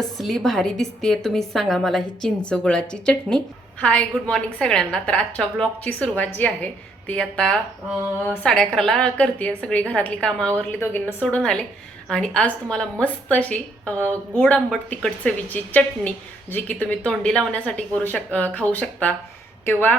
कसली भारी दिसते तुम्ही सांगा मला ही चिंच गुळाची चटणी. हाय गुड मॉर्निंग सगळ्यांना. तर आजच्या ब्लॉगची सुरुवात जी आहे ती आता साडे अकराला करते सगळी घरातली कामं आवरली दोघींना सोडून आले. आणि आज तुम्हाला मस्त अशी गोड आंबट तिखट चवीची चटणी जी की तुम्ही तोंडी लावण्यासाठी करू शक खाऊ शकता. किंवा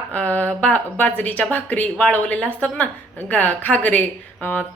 बा बाजरीच्या भाकरी वाळवलेल्या असतात ना गा खागरे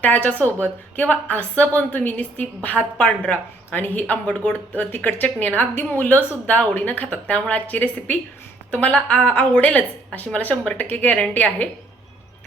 त्याच्यासोबत. किंवा असं पण तुम्ही नुसती भात पांढरा आणि ही आंबट गोड तिखट चटणी आहे ना अगदी मुलंसुद्धा आवडीनं खातात. त्यामुळे आजची रेसिपी तुम्हाला आ- आवडेलच अशी मला शंभर टक्के गॅरंटी आहे.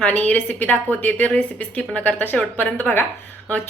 आणि रेसिपी दाखवते ते रेसिपी स्किप न करता शेवटपर्यंत बघा.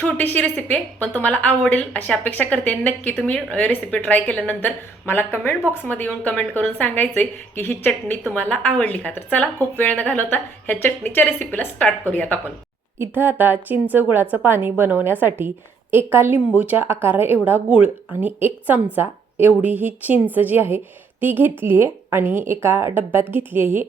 छोटीशी रेसिपी आहे पण तुम्हाला आवडेल अशी अपेक्षा करते. नक्की तुम्ही रेसिपी ट्राय केल्यानंतर मला कमेंट बॉक्समध्ये येऊन कमेंट करून सांगायचं की ही चटणी तुम्हाला आवडली का? तर चला खूप वेळ न घालवता ह्या चटणीच्या रेसिपीला स्टार्ट करूयात आपण. इथं आता चिंच गुळाचं पाणी बनवण्यासाठी एका लिंबूच्या आकारा एवढा गुळ आणि एक चमचा एवढी ही चिंच जी आहे ती घेतली आहे आणि एका डब्यात घेतली आहे ही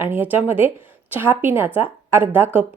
आणि ह्याच्यामध्ये चहा पिण्याचा अर्धा कप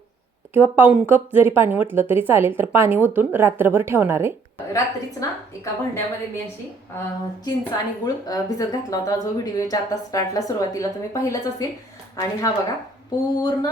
किंवा पाऊण कप जरी पाणी ओतलं तरी चालेल तर पाणी ओतून रात्रभर ठेवणार आहे. रात्रीच ना एका भांड्यामध्ये मी अशी चिंच आणि गुळ भिजत घातला होता. जो व्हिडिओच्या आता स्टार्टला सुरुवातीला तुम्ही पाहिलंच असेल. आणि हा बघा पूर्ण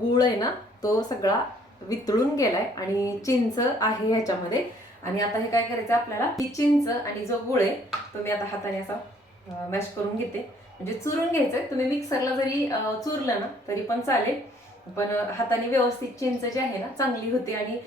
गुळ आहे ना तो सगळा वितळून गेलाय आणि चिंच आहे ह्याच्यामध्ये. आणि आता हे काय करायचं आपल्याला ही चिंच आणि जो गुळ आहे तो मी आता हाताने असा मॅश करून घेते. म्हणजे चुरून घ्यायचं तुम्ही मिक्सरला जरी चुरलं ना तरी पण चालेल. पण हाताने व्यवस्थित चिंच जी आहे ना चांगली होती आणि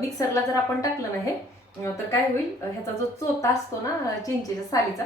मिक्सरला जर आपण टाकलं ना हे तर काय होईल? ह्याचा जो चोथा असतो ना चिंचेच्या सालीचा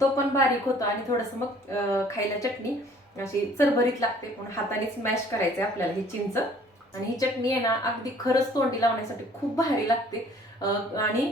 तो पण बारीक होतो आणि थोडंसं मग खायला चटणी अशी चरभरीत लागते. पण हातानेच मॅश आहे आपल्याला ही चिंच आणि ही चटणी आहे ना अगदी खरंच तोंडी लावण्यासाठी खूप भारी लागते. आणि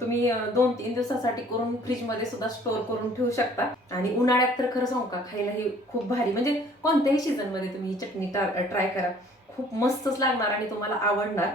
तुम्ही दोन तीन दिवसासाठी करून फ्रीजमध्ये सुद्धा स्टोअर करून ठेवू शकता. आणि उन्हाळ्यात तर खरं सांगू का खायला ही खूप भारी. म्हणजे कोणत्याही सीझनमध्ये तुम्ही ही चटणी ट्राय करा. खूप मस्तच लागणार आणि तुम्हाला आवडणार.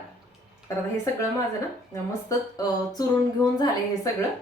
तर आता हे सगळं माझं ना मस्त चुरून घेऊन झाले हे सगळं.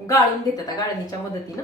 गाळून घेते आता गाळणीच्या मदतीनं.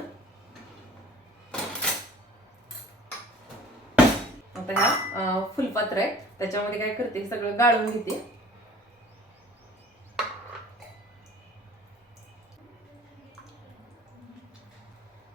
आता ह्या फुलपात्र आहे त्याच्यामध्ये काय करते सगळं गाळून घेते.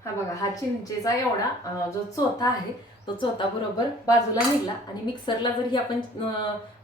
हा बघा हा चिंचेचा एवढा जो चोथा आहे तो चोथा बरोबर बाजूला निघला आणि मिक्सरला जर ही आपण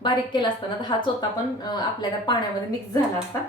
बारीक केला असताना तर हा चोथा पण आपल्या त्या पाण्यामध्ये मिक्स झाला असता.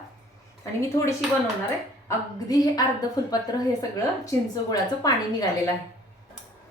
आणि मी थोडीशी बनवणार आहे. अगदी हे अर्ध फुलपात्र हे सगळं चिंच गुळाचं पाणी निघालेलं आहे.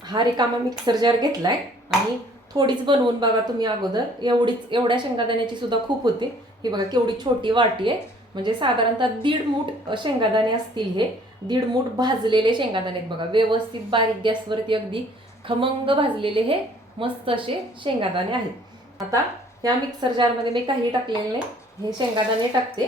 हा रिकामा मिक्सर जार घेतलाय आणि थोडीच बनवून बघा तुम्ही अगोदर. एवढीच एवढ्या शेंगादाण्याची सुद्धा खूप होते. ही बघा केवढी छोटी वाटी आहे. म्हणजे साधारणतः दीड मूठ शेंगादाणे असतील हे. दीड मूठ भाजलेले शेंगादाणे. आहेत बघा व्यवस्थित बारीक गॅसवरती अगदी खमंग भाजलेले हे मस्त असे शेंगादाणे आहेत. आता ह्या मिक्सर जारमध्ये मी काही टाकलेले नाही. हे शेंगादाणे टाकते.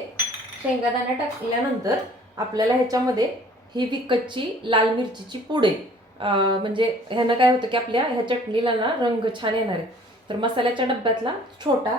शेंगादाणे टाकल्यानंतर आपल्याला ह्याच्यामध्ये ही विकतची लाल मिरचीची पुडे म्हणजे ह्यानं काय होतं की आपल्या ह्या चटणीला ना रंग छान येणार आहे. तर मसाल्याच्या डब्यातला छोटा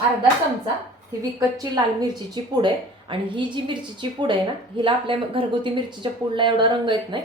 अर्धा चमचा ही विकतची लाल मिरचीची पुडे आहे आणि ही जी मिरचीची पूड आहे ना हिला आपल्या घरगुती मिरचीच्या पूडला एवढा रंग येत नाही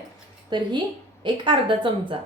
तर ही एक अर्धा चमचा.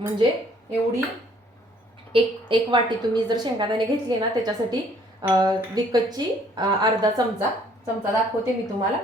म्हणजे एवढी एक एक वाटी तुम्ही जर शेंगादाणे घेतली ना त्याच्यासाठी विकतची अर्धा चमचा. चमचा दाखवते मी तुम्हाला.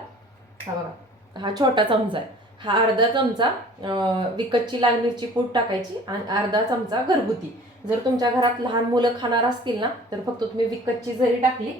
हा बघा हा छोटा चमचा आहे. हा अर्धा चमचा विकतची लाल मिरची पूड टाकायची आणि अर्धा चमचा घरगुती. जर तुमच्या घरात लहान मुलं खाणार असतील ना तर फक्त तुम्ही विकतची जरी टाकली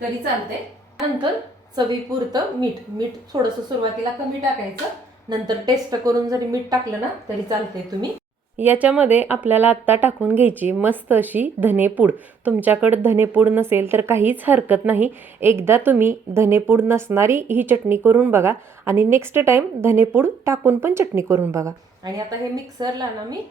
तरी चालते नंतर चवीपुरतं मीठ. मीठ थोडंसं सुरुवातीला कमी टाकायचं. नंतर टेस्ट करून जरी मीठ टाकलं ना तरी चालते तुम्ही. याच्यामध्ये आपल्याला आत्ता टाकून घ्यायची मस्त अशी धनेपूड. तुमच्याकडं धनेपूड नसेल तर काहीच हरकत नाही. एकदा तुम्ही धनेपूड नसणारी ही चटणी करून बघा आणि नेक्स्ट टाइम धनेपूड टाकून पण चटणी करून बघा. आणि आता हे मिक्सरला ना मी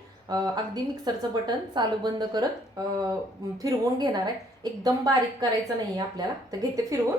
अगदी मिक्सरचं बटन चालू बंद करत फिरवून घेणार आहे. एकदम बारीक करायचं नाही आपल्याला. तर घेते फिरवून.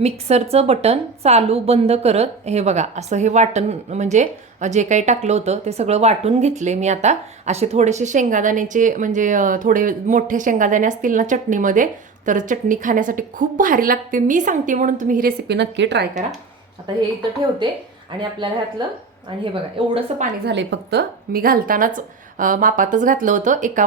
मिक्सरचं बटन चालू बंद करत हे बघा असं हे वाटण म्हणजे जे काही टाकलं होतं ते सगळं वाटून घेतले मी आता. असे थोडेसे शेंगादाण्याचे म्हणजे थोडे मोठे शेंगादाणे असतील ना चटणीमध्ये तर चटणी खाण्यासाठी खूप भारी लागते. मी सांगते म्हणून तुम्ही ही रेसिपी नक्की ट्राय करा. आता हे इथं ठेवते आणि आपल्याला ह्यातलं आणि हे बघा एवढंसं पाणी झालंय फक्त. मी घालतानाच मापातच घातलं होतं. एका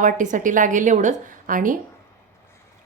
वाटीसाठी लागेल एवढंच. आणि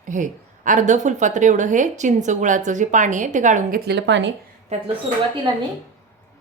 हे अर्ध फुलपात्र एवढं हे चिंच गुळाचं जे पाणी आहे ते गाळून घेतलेलं पाणी. त्यातलं सुरुवातीला मी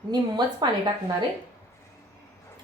निम्मच पाणी टाकणार आहे.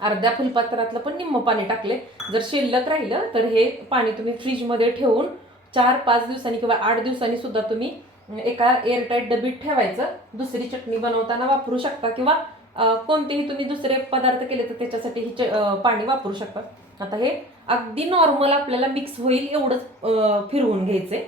अर्ध्या फुलपात्रातलं पण निम्म पाणी टाकले जर शिल्लक राहिलं तर हे पाणी तुम्ही फ्रीजमध्ये ठेवून चार पाच दिवसांनी किंवा आठ दिवसांनी सुद्धा तुम्ही एका एअरटाईट डबीत ठेवायचं. दुसरी चटणी बनवताना वापरू शकता किंवा कोणतेही तुम्ही दुसरे पदार्थ केले तर त्याच्यासाठी ही च- पाणी वापरू शकता. आता हे अगदी नॉर्मल आपल्याला मिक्स होईल एवढंच फिरवून घ्यायचे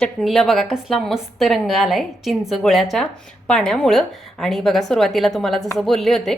चटणीला बघा कसला मस्त रंग आलाय चिंच गोळ्याच्या पाण्यामुळं. आणि बघा सुरुवातीला तुम्हाला जसं बोलले होते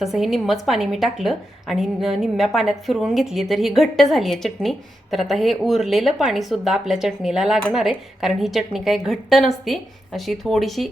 तसं हे निम्मच पाणी मी टाकलं आणि निम्म्या पाण्यात फिरवून घेतली तर ही घट्ट झाली आहे चटणी. तर आता हे उरलेलं पाणीसुद्धा आपल्या चटणीला लागणार आहे कारण ही चटणी काही घट्ट नसती अशी थोडीशी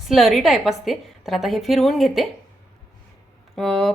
स्लरी टाईप असते. तर आता हे फिरवून घेते.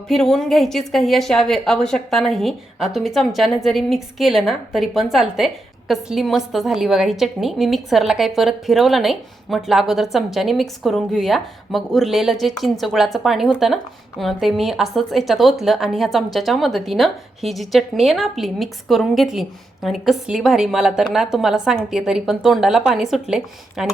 फिरवून घ्यायचीच काही अशी आवे आवश्यकता नाही. तुम्ही चमच्यानं जरी मिक्स केलं ना तरी पण चालतंय. कसली मस्त झाली बघा ही चटणी. मी मिक्सरला काही परत फिरवलं नाही. म्हटलं अगोदर चमच्याने मिक्स करून घेऊया. मग उरलेलं जे चिंचगुळाचं पाणी होतं ना ते मी असंच याच्यात ओतलं आणि ह्या चमच्याच्या मदतीनं ही जी चटणी आहे ना आपली मिक्स करून घेतली. आणि कसली भारी मला तर ना तुम्हाला सांगते तरी पण तोंडाला पाणी सुटले आणि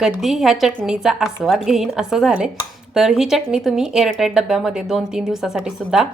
कधी ह्या चटणीचा आस्वाद घेईन असं झाले तर ही चटणी तुम्ही एअरटाईट डब्यामध्ये दोन तीन दिवसासाठी सुद्धा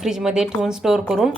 फ्रीजमध्ये ठेवून स्टोअर करून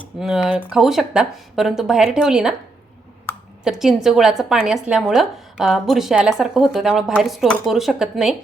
खाऊ शकता. परंतु बाहेर ठेवली ना तर चिंच गुळाचं पाणी असल्यामुळं बुरशी आल्यासारखं होतं. त्यामुळे बाहेर स्टोअर करू शकत नाही.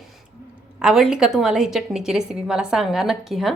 आवडली का तुम्हाला ही चटणीची रेसिपी मला सांगा नक्की हां.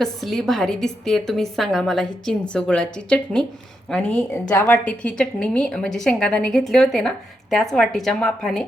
कसली भारी दिसते तुम्ही सांगा मला ही चिंच गुळाची चटणी. आणि ज्या वाटीत ही चटणी मी म्हणजे शेंगादाणे घेतले होते ना त्याच वाटीच्या माफाने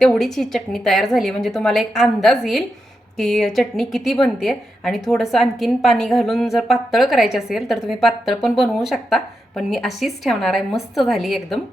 तेवढीच ही चटणी तयार झाली. म्हणजे तुम्हाला एक अंदाज येईल. की चटणी किती बनते आणि थोडंसं आणखीन पाणी घालून जर पातळ करायची असेल तर तुम्ही पातळ पण बनवू शकता. पण मी अशीच ठेवणार आहे मस्त झाली एकदम.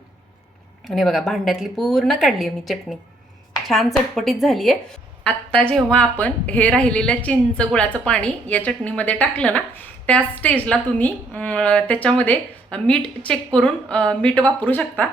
आणि बघा भांड्यातली पूर्ण काढली आहे मी चटणी. छान चटपटीत झाली आहे. आत्ता जेव्हा आपण हे राहिलेलं चिंच गुळाचं पाणी या चटणीमध्ये टाकलं ना त्या स्टेजला तुम्ही त्याच्यामध्ये मीठ चेक करून मीठ वापरू शकता.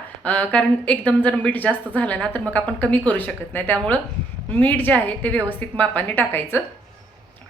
कारण एकदम जर मीठ जास्त झालं ना तर मग आपण कमी करू शकत नाही. त्यामुळं मीठ जे आहे ते व्यवस्थित मापाने टाकायचं.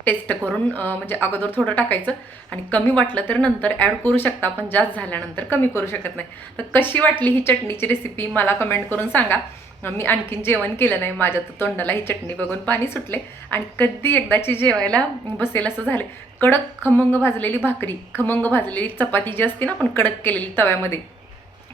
टेस्ट करून म्हणजे अगोदर थोडं टाकायचं आणि कमी वाटलं तर नंतर ॲड करू शकता पण जास्त झाल्यानंतर कमी करू शकत नाही. तर कशी वाटली ही चटणीची रेसिपी मला कमेंट करून सांगा. मी आणखीन जेवण केलं नाही माझ्या तर तोंडाला ही चटणी बघून पाणी सुटले आणि कधी एकदाची जेवायला बसेल असं झाले. कडक खमंग भाजलेली भाकरी खमंग भाजलेली चपाती जी असते ना आपण कडक केलेली तव्यामध्ये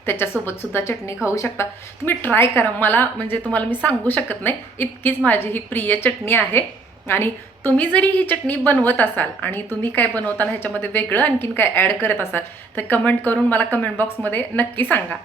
त्याच्यासोबत सुद्धा चटणी खाऊ शकता. तुम्ही ट्राय करा. मला म्हणजे तुम्हाला मी सांगू शकत नाही. इतकीच माझी ही प्रिय चटणी आहे. आणि तुम्ही जरी ही चटणी बनवत असाल आणि तुम्ही काय बनवताना ह्याच्यामध्ये वेगळं आणखीन काय ॲड करत असाल तर कमेंट करून मला कमेंट बॉक्समध्ये नक्की सांगा.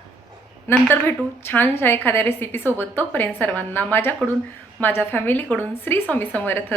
नंतर भेटू छानशा एखाद्या रेसिपीसोबत तोपर्यंत सर्वांना माझ्याकडून माझ्या फॅमिलीकडून श्री स्वामी समर्थ.